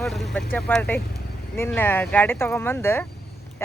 ನೋಡ್ರಿ ಬಚ್ಚ ಪಾರ್ಟಿ. ನಿನ್ನ ಗಾಡಿ ತಗೊಂಬಂದು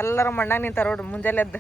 ಎಲ್ಲರೂ ಮಣ್ಣಾಗ ನಿಂತ ನೋಡ್ರಿ ಮುಂಜಾನೆ ಎದ್ದು.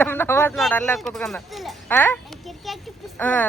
ನಮ್ಮ ನವಾಜ್ ನೋಡ ಅಲ್ಲ ಕುತ್ಕೊಂಡು. ಹಾಂ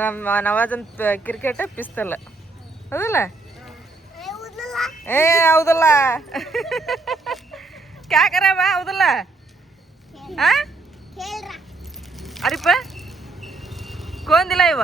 ನಮ್ಮ ನವಾಜ್ ಅಂತ ಕ್ರಿಕೆಟ್ ಪಿಸ್ತಲ್. ಹೌದಲ್ಲ? ಏ, ಹೌದಲ್ಲ. ಕ್ಯಾಕರ ಬಾ, ಹೌದಲ್ಲ? ಹಾ ಅರಿಪ? ಕೊಂದಿಲ್ಲ ಇವ.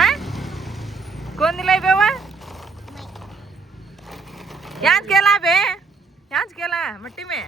ಆ? ಕೊಂದಿಲ್ಲ ಇವ ಯಾಂಚ್ ಕೇಳ ಬೇ ಯಾಂಚ್ ಕೇಳ ಮಟ್ಟಿ ಮೇ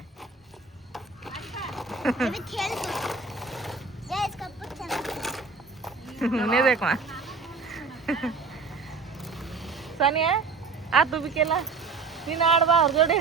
अभी खेल दो ये इसका पुच्छा नहीं देखो ಸಾನಿಯಾ ಆ ತು ಬಿ ಕೇಳ ನೀನು ಆಡ್ಬಾ ಅವ್ರ ಜೋಡಿ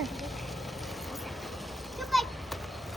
चुप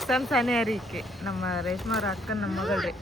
ಸಣ್ಣ ಸಾನಿಯಾ ರೀ ಈಕೆ ನಮ್ಮ ರೇಷ್ಮಾರ ಅಕ್ಕನ ನಮ್ಮ ಮಗಳ್ರಿ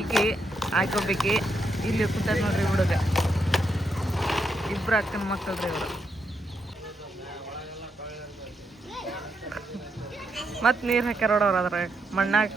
ಈಕೆ ಆಯ್ಕೊಬೇಕಿ ಇಲ್ಲಿ ಕೂತಾರ ನೋಡ್ರಿ ಹುಡುಗ ಇಬ್ರು ಅಕ್ಕನ ಮಕ್ಕಳ್ರಿ ಇವರು ಮತ್ತು ನೀರು ಹಾಕ್ಯಾರ ನೋಡವ್ರು ಅದ್ರಾಗ ಮಣ್ಣಾಗ.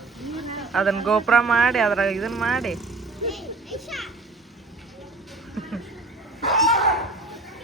ಅದನ್ನ ಗೋಪುರ ಮಾಡಿ ಅದ್ರಾಗ ಇದನ್ನ ಮಾಡಿ.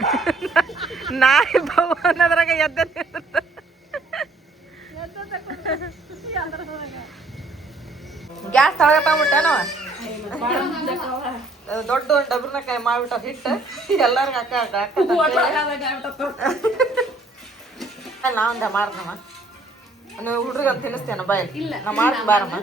ನಾಯಿ ಬಾವು ಅನ್ನೋದ್ರಾಗ ಎದ್ದ ಗ್ಯಾಸ್ ತಳಗ ತಗೊಂಬಿಟ್ಟೇನವ ದೊಡ್ಡ ಒಂದು ಡಬ್ರನ ಕೈ ಮಾಡ್ಬಿಟ್ಟ ಹಿಟ್ಟು. ಎಲ್ಲರಿಗೂ ಅಕ್ಕ ಅಕ್ಕ ನಾವಂದ ಮಾಡ್ದಮ್ಮ ಹುಡುಗ ಅಂತ ತಿನ್ನಿಸ್ತೇನೆ ಬಾಯ್ ನಾ ಮಾಡ್ತೀನಿ ಬಾರಮ್ಮ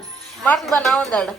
ಮಾಡ್ತೀನಿ ಬಾ ನಾ ಒಂದೆರಡು.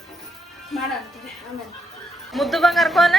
ಮುದ್ದು ಬಂಗಾರ ಕೋನ?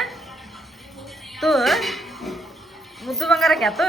ತೂ. ಮುದ್ದು ಬಂಗಾರ ಕ್ಯಾತು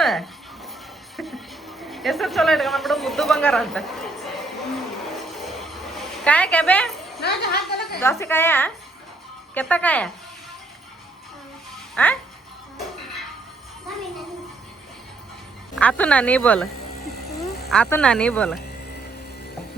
ಹೆಸರು ಚಲೋ ಇಟ್ಕೊಂಡ ಬಿಡು ಮುದ್ದು ಬಂಗಾರ ಅಂತ. ಕಾಯ ಕ್ಯಾಬೆ ದೋಸೆ ಕಾಯ? ಕೆತ್ತ ಕಾಯ? ಆತು ನಾ ನೀ ಬೋಲ್. ಆತು ನಾ ನೀ ಬೋಲ್.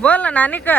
बोल बोल ना नानी का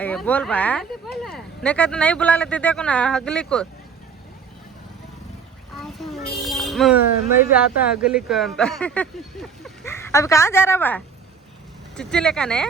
अरे बोल बा नहीं कहते नहीं बुला लेते देखो ना हगली को म- मैं भी आता हूँ हगली को अंत अभी कहाँ जा रहा बा चिच्ची लेकाने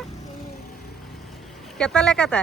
कितना लेका था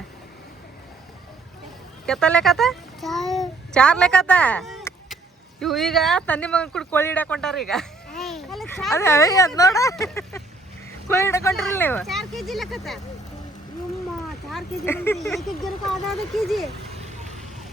कितना लेका था ಚಾರ್ ಲೆಕ್ಕತ್ತ ಇವು ಈಗ ತಂದಿ ಮಗನ್ ಕೂಡ ಕೋಳಿ ಹಿಡಕೊಂಟಾರ ಈಗ ಅದೇ ಅಯ್ಯ ಅದ್ ನೋಡ ಕೋಳಿ ಹಿಡಕೊಂಡ್ರಿಲ್ಲ ನೀವು चार के जी लगता है यम्मा चार के जी एक एक जन का आधा आधा के जी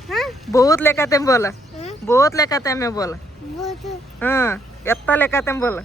हाँ बहुत लेखाते बोल हम्म? बहुत लेखाते में बोल वो तो ಹ್ಮ್ ಎತ್ತ ಲೆಕ್ಕಾತೆ बोल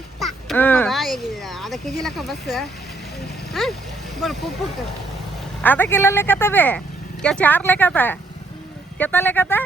इतना ಹ್ಮ್ आधा के जी लगा बस हाँ बोल पुक पुक आधा किलो लेखाते बे क्या चार लेखाता कितना लेखाता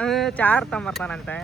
ಹ್ಮ್ ಚಾರ್ ತಗೊಂಬರ್ತಾನಂತೆ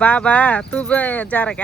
ಬಾ ಬಾ ತೂಬ ಜಾರಗ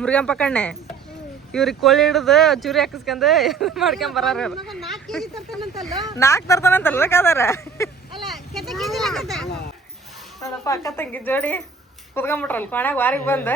ಮುರುಗನ್ ಪಕ್ಕಣ್ಣೆ. ಇವ್ರಿಗೆ ಕೋಳಿ ಹಿಡಿದು ಚೂರಿ ಹಾಕಿಸ್ಕೊಂಡು ಮಾಡ್ಕೊಂಡ್ ಬರ ನಾಲ್ಕು ತರ್ತಾನಂತಲ್ಲ? ಕದಾರ ಅಕ್ಕ ತಂಗಿ ಜೋಡಿ ಕುತ್ಕೊಂಡ್ಬಿಟ್ರಲ್ಲ ಕೊನೆಗೆ ವಾರಿಗೆ ಬಂದು.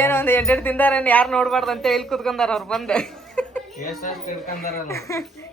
ಏನೋ ಒಂದು ಎಂಟೆಡ್ ತಿಂದಾರೇನು ಯಾರು ನೋಡ್ಬಾರ್ದು ಅಂತ ಇಲ್ಲಿ ಕುತ್ಕೊಂಡಾರ ಅವ್ರು ಬಂದು.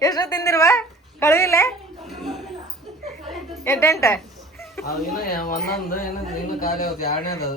ಎಷ್ಟೊತ್ತು ತಿಂದಿರ್ವಾ ಕಳುವಿಲ್ಲ ಎಂಟೆಂಟ?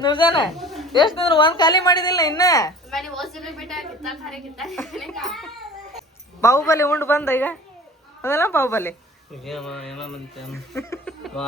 ನಿಜಾನ ಎಷ್ಟು ಅಂದ್ರೆ ಒಂದ್ ಖಾಲಿ ಮಾಡಿದಿಲ್ಲ ಇನ್ನ? ಬಾಹುಬಲಿ ಉಂಡು ಬಂದ ಈಗ? ಅದೆಲ್ಲ ಬಾಹುಬಲಿ.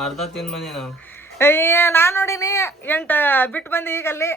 ಅರ್ಧ ತಿನ್ ಬಂದಿ ನಾವು. ಅಯ್ಯ ನಾನು ನೋಡಿನಿ ಎಂಟು ಬಿಟ್ಟು ಬಂದಿ ಈಗ ಅಲ್ಲಿ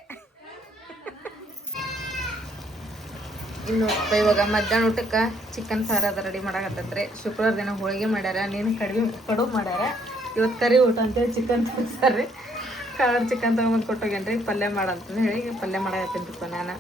ಇನ್ನು ಇವಾಗ ಮಧ್ಯಾಹ್ನ ಊಟಕ್ಕೆ ಚಿಕನ್ ಸಾರು ಅದ ರೆಡಿ ಮಾಡಾಕತ್ತೈತ್ರಿ. ಶುಕ್ರವಾರ ದಿನ ಹೋಳಿಗೆ ಮಾಡ್ಯಾರ ನೀನು ಕಡಿಮೆ ಕಡುಬು ಮಾಡ್ಯಾರ. ಇವತ್ತು ಕರಿ ಊಟ ಅಂತೇಳಿ ಚಿಕನ್ ತರಿಸ್ತಾರ್ರಿ ಕಲರ್ ಚಿಕನ್ ತೊಗೊಂಬಂದು ಕೊಟ್ಟೋಗ್ಯಾನ್ರಿ ಪಲ್ಯ ಮಾಡಂತಂದು ಹೇಳಿ ಪಲ್ಯ ಮಾಡಾಕತ್ತೀನಿಪ್ಪ ನಾನು.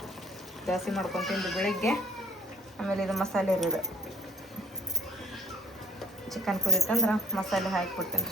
ಜಾಸ್ತಿ ಮಾಡ್ಕೊಂಡು ತಿಂದು ಬೆಳಿಗ್ಗೆ. ಆಮೇಲೆ ಇದು ಮಸಾಲೆ ರೀ ಇದು. ಚಿಕನ್ ಕುದಿತ್ತಂದ್ರೆ ಮಸಾಲೆ ಹಾಕಿಬಿಡ್ತೀನಿ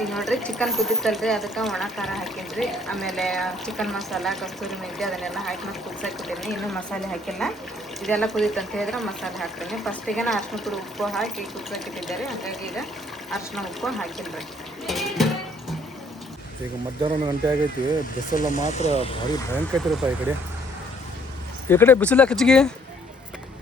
ಈಗ ನೋಡಿರಿ ಚಿಕನ್ ಕುದಿತ್ತಲ್ರಿ, ಅದಕ್ಕೆ ಒಣ ಖಾರ ಹಾಕಿನ್ರಿ ಆಮೇಲೆ ಚಿಕನ್ ಮಸಾಲ, ಕಸ್ತೂರಿ ಮೆಂತ್ಯ ಅದನ್ನೆಲ್ಲ ಹಾಕಿ ಮತ್ತು ಕುದಿಸಾಕಿದ್ದೀನಿ ಇನ್ನೂ ಮಸಾಲೆ ಹಾಕಿಲ್ಲ. ಇದೆಲ್ಲ ಕುದಿತಂತ ಹೇಳಿದ್ರೆ ಮಸಾಲೆ ಹಾಕ್ತೀನಿ. ಫಸ್ಟಿಗೆ ನಾನು ಅರ್ಶಿನ ಉಪ್ಪು ಹಾಕಿ ಕುದಿಸಾಕಿಟ್ಟಿದ್ದೆ ರೀ, ಹಾಗಾಗಿ ಈಗ ಅರ್ಶಿನ ಉಪ್ಪು ಹಾಕಿಲ್ರಿ ಈಗ ಮಧ್ಯಾಹ್ನ ಒಂದು ಗಂಟೆ ಆಗೈತಿ ಬಿಸಿಲು ಮಾತ್ರ ಭಾರಿ ಭಯಂಕರ ಐತಿರಪ್ಪ ಈ ಕಡೆ. ಈ ಕಡೆ ಬಿಸಿಲ ಕಚ್ಚಿಗೆ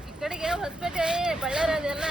ಈ ಕಡೆಗೆ ಹೊಸಪೇಟೆ ಬಳ್ಳಾರಿ ಅದೆಲ್ಲ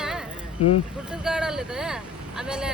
ಆಮೇಲೆ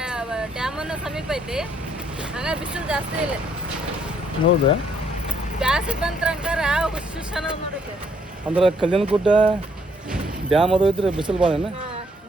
ಡ್ಯಾಮನ್ನು ಸಮೀಪ ಐತಿ. ಬಿಸಿಲು ಜಾಸ್ತಿ ಇಲ್ಲ. ಹೌದಾ? ಬಂತ್ರಂಕಾರ ಚೆನ್ನಾಗಿ ಅಂದ್ರೆ ಕಲ್ಯಾಣ ಗುಡ್ಡ ಡ್ಯಾಮ್ ಅದು ಇದ್ರೆ ಬಿಸಿಲು ಭಾಳ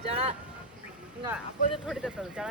ಜಳ. ಹಿಂಗ ಅಪೋಸಿಟ್ ಹೊಡಿತೈತದ ಜಳ?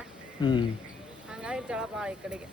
ಹಂಗಾಗಿ ಜಳ ಭಾಳ ಈ ಕಡೆಗೆ.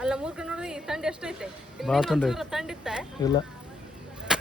ಅಲ್ಲ ಮೂರ್ ಕಡೆ ಈ ತಂಡ ಎಷ್ಟೈತೆ? ಇಲ್ಲಿ ಭಾಳ ತಂಡ. ಒಂಚೂರು ತಂಡಿತ್ತ? ಇಲ್ಲ.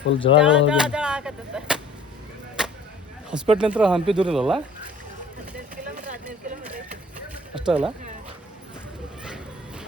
ಫುಲ್ ಜಳ ಜಳ ಜಳ ಜಳ ಆಗತ್ತ ಹಾಸ್ಪಿಟ್ಲ್ ಹತ್ರ ಹಂಪಿ ದೂರ ಇಲ್ಲಲ್ಲ? ಹದಿನೈದು ಕಿಲೋಮೀಟರ್ ಹದಿನೈದು ಕಿಲೋಮೀಟರ್ ಐತಿ. ಅಷ್ಟೇ ಅಲ್ಲ?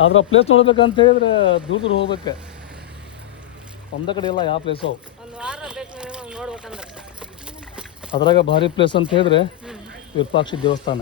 ಆದ್ರೆ ಪ್ಲೇಸ್ ನೋಡ್ಬೇಕಂತ ಹೇಳಿದ್ರೆ ದೂರ ದೂರ ಹೋಗ್ಬೇಕು. ಒಂದ ಕಡೆ ಇಲ್ಲ ಯಾವ ಪ್ಲೇಸು ಒಂದು ವಾರ ಬೇಕು minimum ನೋಡ್ಬೇಕಂದ್ರೆ. ಅದ್ರಾಗ ಭಾರಿ ಪ್ಲೇಸ್ ಅಂತ ಹೇಳಿದ್ರೆ ವಿರೂಪಾಕ್ಷಿ ದೇವಸ್ಥಾನ.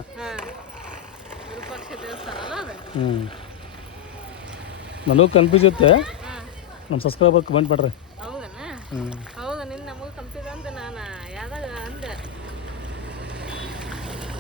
ಹ್ಞೂ ನನಗೂ ಕನ್ಫ್ಯೂಸ್ ಇತ್ತೆ ನಮ್ಮ ಸಬ್ಸ್ಕ್ರೈಬರ್ ಕಮೆಂಟ್ ಮಾಡ್ರಿ. ಹ್ಞೂ ಹೌದು ನಿನ್ನ ನಮಗೆ ಕಂಪ್ಲೀಟ್ ಅಂತ ನಾನು ಯಾವ್ದಾಗ ಅಂದೆ.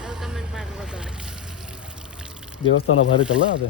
ಅದು ಕಮೆಂಟ್ ಮಾಡಿರ್ಬೋದು ದೇವಸ್ಥಾನ ಭಾರಿ ಐತಲ್ಲ ಅದು?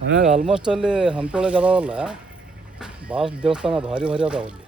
ಹಂಗಾಗಿ ಆಲ್ಮೋಸ್ಟ್ ಅಲ್ಲಿ ಹಂಪಿ ಒಳಗೆ ಅದಾವಲ್ಲ. ಭಾಳಷ್ಟು ದೇವಸ್ಥಾನ ಭಾರಿ ಭಾರಿ ಅದಾವ ಅಲ್ಲಿ.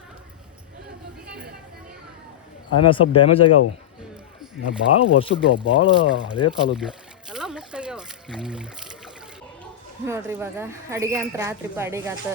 ಆಮೇಲೆ ಸ್ವಲ್ಪ ಡ್ಯಾಮೇಜ್ ಆಗ್ಯಾವು. ನಾ ಭಾಳ ವರ್ಷದ್ದು ಭಾಳ ಹಳೆಯ ಕಾಲದ್ದು. ಎಲ್ಲ ಹ್ಞೂ ನೋಡ್ರಿ ಇವಾಗ ಅಡಿಗೆ ಅಂತ ರಾತ್ರಿ ಅಡಿಗೆ ಆತ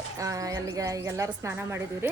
ಎಲ್ಲಿಗೆ ಈಗ ಎಲ್ಲರೂ ಸ್ನಾನ ಮಾಡಿದ್ವಿ ರೀ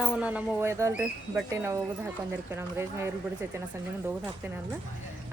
ನಾವು ನಮ್ಮ ಒಯ್ದಲ್ರಿ ಬಟ್ಟೆ ನಾವು ಒಗದು ಹಾಕೊಂಡಿರ್ತೀವಿ ನಮ್ಮ ರೇಷ್ಮೆ ಎಲ್ಲಿ ಬಿಡಿಸೈತಿ ನಾ ಸಂಜೆ ಮುಂದೆ ಒಗದು ಹಾಕ್ತೀನಿ ಅಂದ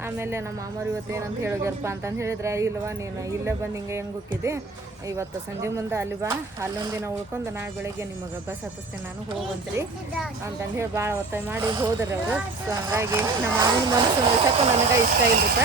ಆಮೇಲೆ ನಮ್ಮ ಮಾಮರು ಇವತ್ತು ಏನಂತ ಹೇಳಿದ್ರಪ್ಪ ಅಂತಂದು ಹೇಳಿದ್ರೆ ಇಲ್ವಾ ನೀನು? ಇಲ್ಲೇ ಬಂದು ಹಿಂಗೆ ಹೆಂಗೆ ಇವತ್ತು ಸಂಜೆ ಮುಂದೆ ಅಲ್ಲಿ ಬಾ, ಅಲ್ಲೊಂದು ದಿನ ಉಳ್ಕೊಂಡು ನಾಳೆ ಬೆಳಗ್ಗೆ ನಿಮಗೆ ಬಸ್ ಹತ್ತಿಸ್ತೀನಿ ನಾನು, ಹೋಗಂತ್ರಿ. ಅಂತಂದು ಹೇಳಿ ಭಾಳ ಒತ್ತಾಯ ಮಾಡಿ ಹೋದ್ರಿ ಅವರು. ಸೊ ಹಂಗಾಗಿ ನಮ್ಮ ಮಾಮಿ ಮನಸ್ಸು ಉಳಿಸೋಕ್ಕೂ ನನಗೆ ಇಷ್ಟ ಇಲ್ಲಪ್ಪ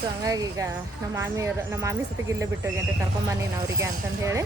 ಸೊ ಹಂಗಾಗಿ ಈಗ ನಮ್ಮ ಮಾಮಿಯವರು, ನಮ್ಮ ಮಾಮಿ ಸತಿಗೆ ಇಲ್ಲೇ ಬಿಟ್ಟೋಗಿ ಅಂತ ಕರ್ಕೊಂಬನ್ನಿ ಅವರಿಗೆ ಅಂತಂದು ಹೇಳಿ.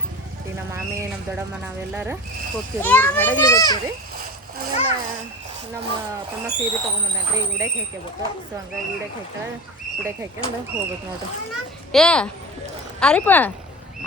ಈಗ ನಮ್ಮ ಮಾಮಿ, ನಮ್ಮ ದೊಡ್ಡಮ್ಮ ನಾವೆಲ್ಲರೂ ಹೋಗ್ತೀವಿ ಹಡಗ್ಲಿಗೆ ಹೋಗ್ತೀವಿ ನಮ್ಮ ತಮ್ಮ ಸೀರೆ ತೊಗೊಂಬಂದ್ರಿ ಈಗ ಉಡಕ್ಕೆ ಹಾಕ್ಯಬೇಕು. ಸೊ ಹಂಗಾಗಿ ಉಡಕ್ಕೆ ಹಾಕ ಉಡಕ್ಕೆ ಹಾಕ್ಯಂದು ಹೋಗ್ಬೇಕು ನೋಡ್ರಿ. ಏ, ಅರಿಪ,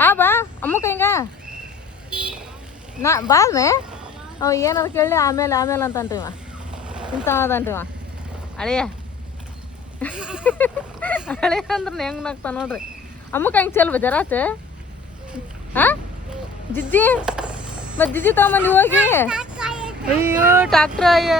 ಆ ಬಾ, ಅಮ್ಮಕ್ಕ ಹಿಂಗ. ನಾ ಬಾದ್ಮೆ ಅವ ಏನಾದ್ರು ಕೇಳಿ, ಆಮೇಲೆ ಆಮೇಲೆ ಅಂತನ್ರಿ ಅಂತೀವ ಇಂಥ ಅದನ್ರಿ ಇವ. ಅಳಿಯ. ಹಳೆ ಅಂದ್ರೆ ಹೆಂಗ್ ನಾಗ್ತಾ ನೋಡ್ರಿ. ಅಮ್ಮಕ್ಕ ಹೆಂಗ್ ಚಲ್ವ ಜರಾತ್ ಹಾ ಜಿಜ್ಜಿ. ಮತ್ತು ಜಿಜ್ಜಿ ತಗೊಂಬಂದು ಹೋಗಿ. ಅಯ್ಯೋ ಟ್ಯಾಕ್ಟ್ರ ಅಯ್ಯ.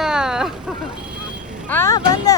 ಆ ಬಂದ.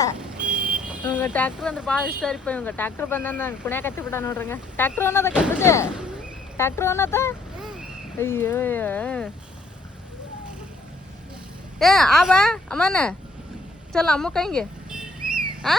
ಇವಂಗ ಟ್ಯಾಕ್ಟ್ರ್ ಅಂದ್ರೆ ಭಾಳ ಇಷ್ಟ ರೀಪ್ಪ ಇವಂಗ. ಟ್ಯಾಕ್ಟ್ರ್ ಬಂದ ನಂಗೆ ಕುಣ್ಯಾಕ ಹತ್ತಿ ಬಿಡ ನೋಡ್ರಂಗ ಟ್ಯಾಕ್ಟ್ರ್ ಅನ್ನೋದ ಕಟ್ಟಿದೆ ಟ್ಯಾಕ್ಟ್ರ್ ಅನ್ನೋದ? ಅಯ್ಯೋ ಏ ಆ ಬಾ ಅಮ್ಮನ. ಚಲ ಅಮ್ಮ ಕೈಂಗೆ. ಆ?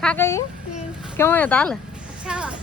ಖಾ ಕೈ ಕೆವ ದಾಲ್?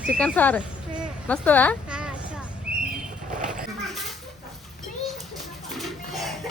ಚಿಕನ್ ಸಾರು. ಮಸ್ತು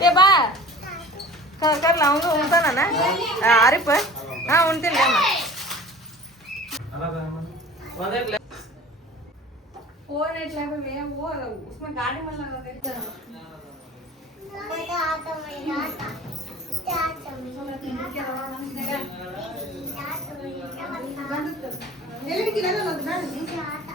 ಏ ಬಾ. ಕರ್ಲ ಅವನು ಉಣ್ತಾನ ಆರಿಪ ಹಾ ಉಣ್ತೀನಿ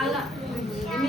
ಅಲ್ಲ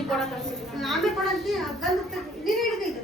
ಕೊಡಕ್ಕೆ ನಾನೇ ಕೊಡಂತೀನಿ ಅದು ನೀನೇ ಹಿಡಿದೈತೆ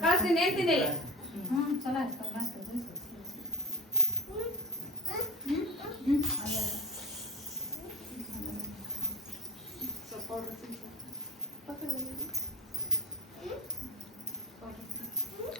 ಕಳ್ಸ್ತೀನಿ ಹೇಳ್ತೀನಿ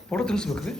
ಫೋಟೋ ತಿನ್ಸ್ಬೇಕು ರೀ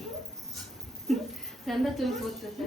ಚಂದ ತುಂಬಿಸ್ತೈತೆ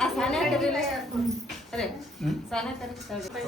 ಆ ಸಾನೆ ಕರೀಲಿ. ಅರೆ ಸಾನೆ ಕರೀಲಿ.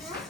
Yeah.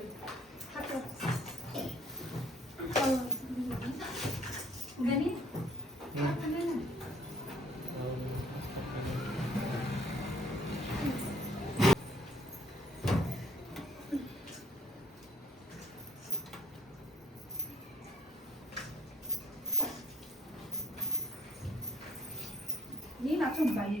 ನೀನು ಹಾಕೊಂಡು ಬಾಯಿ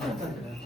ಹಾಕೊಂಡು ಹೋಗ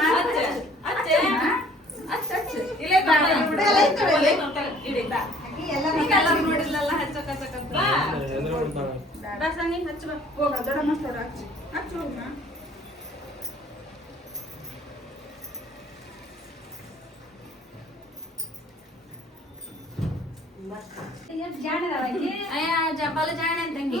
ಜಪಾಲ ಜಾಣ ಅಂತಂಗಿ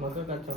ಮಗ ಕಚ್ಚ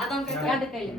ಅದೊಂದ್ ಕೈ ಎರಡು ಕೈಲಿ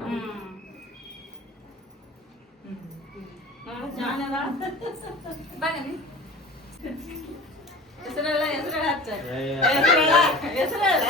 ಹೆಸರೆಲ್ಲ ಹೆಸರೆಲ್ಲ ಹಚ್ಚ ಹೆಸರೆಲ್ಲ ಹೆಸರೆಲ್ಲ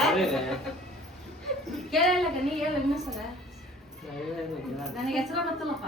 ಕೇಳಲ್ಲ ಗನಿ ಹೇಳು ಇನ್ನೊಂದ್ಸಲ ನನಗೆ ಹೆಸರು ಗೊತ್ತಲ್ಲಪ್ಪ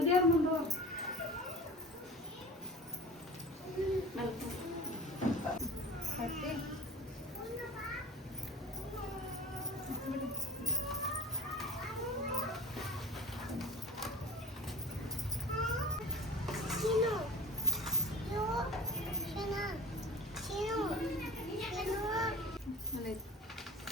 ಹಂಗ ದೇವ್ರ ಮುಂದೆ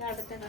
ಎರಡು ತಗ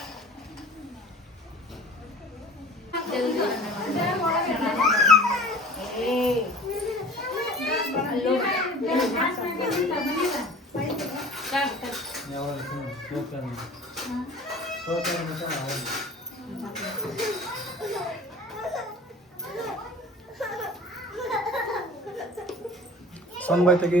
ಸಣ್ಣ ಬಾಯ್ ತೆಗಿ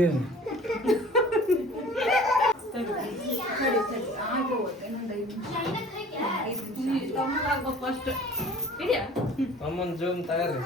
ಫಸ್ಟ್ ಇದೆಯಾ ಅಮ್ಮನ್ ಜೂಮ್ ತಗರಿ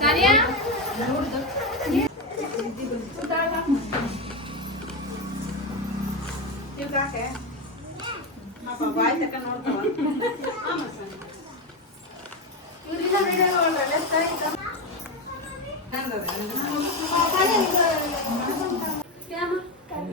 ಸಾನಿಯಾ ಬಾಯ್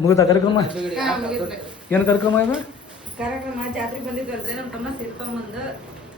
ಮುಗಿದ ಕಾರ್ಯಕ್ರಮ? ಏನು ಕಾರ್ಯಕ್ರಮ ಇದು? ಕಾರ್ಯಕ್ರಮ ಜಾತ್ರೆ ಬಂದಿದ್ವಲ್ರಿ ನಮ್ಮ ತಮ್ಮ ಸೇರ್ಕೊಂಬಂದು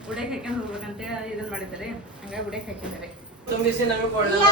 ಉಡೇಕ್ ಹಾಕ್ಯಂಡ್ ಹೋಗ್ಬೇಕಂತ ಇದನ್ನ ಮಾಡಿದ್ದಾರೆ. ಹಂಗಾಗಿ ಉಡೇಕ್ ಹಾಕಿದ್ದಾರೆ. ತುಂಬಿಸಿ ನಮಗೆ ನೋಡಲ್ಲ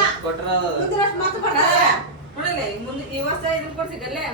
ಮುಂದೆ ಈ ವರ್ಷ ಇದನ್ನ ಕೊಡ್ಸಿದ್ದಲ್ಲೇ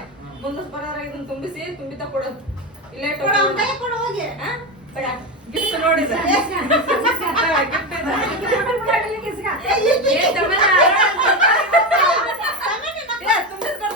ಮುಂದೆ ಬರೋರ ಇದನ್ನ ತುಂಬಿಸಿ ತುಂಬಿತ ಕೊಡೋದು. ಇಲ್ಲ ಕೊಡು, ಹೋಗಿ. ಗಿಫ್ಟ್ ನೋಡಿ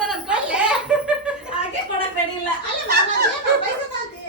ಅನ್ಕೊಳ್ಳಿ ಹಾಗೆ ಕೊಡಕ್ ರೆಡಿ ಇಲ್ಲ ಅಲ್ಲ, ನಾನು ಅದೇನು ಪೈಸೆ ತಾಳ್ತಿ?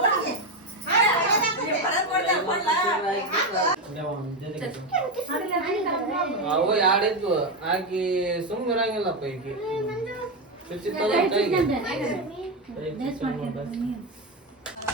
ಹೋಗಿ. ಅವು ಯಾಡಿದ್ವು ಆಕಿ ಸುಮ್ ಇರಂಗಿಲ್ಲಪ್ಪ ಈಕಿ ಚುಚ್ಚಿ ತಗೋ ಕೈಗೆ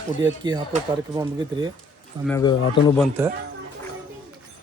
ಉಡಿ ಅಕ್ಕಿ ಹಾಕೋ ಕಾರ್ಯಕ್ರಮ ರೀ ಆಮ್ಯಾಗ ಆಟೋನು ಬಂತ.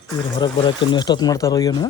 ಇವ್ರು ಹೊರಗೆ ಬರೋಕೆ ಇನ್ನು ಎಷ್ಟೊತ್ತು ಮಾಡ್ತಾರೋ ಏನು.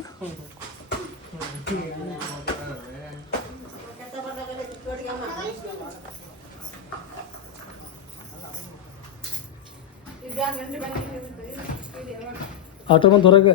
ಆಟೋ ಬಂತು ಹೊರಗೆ?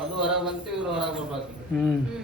ಅದು ಹೊರಗೆ ಬಂತು ಇವ್ರು ಹೊರಗೆ ಬರ್ಬೇಕು ಹ್ಞೂ ಹ್ಮ್.